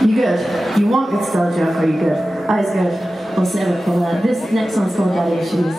You good? You want me to joke? Are you good? I was good. We'll save never for that. This next one's called Daddy Issues.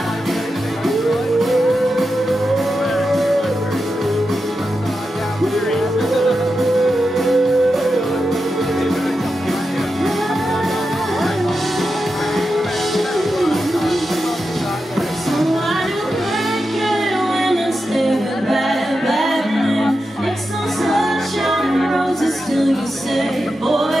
you say, boy?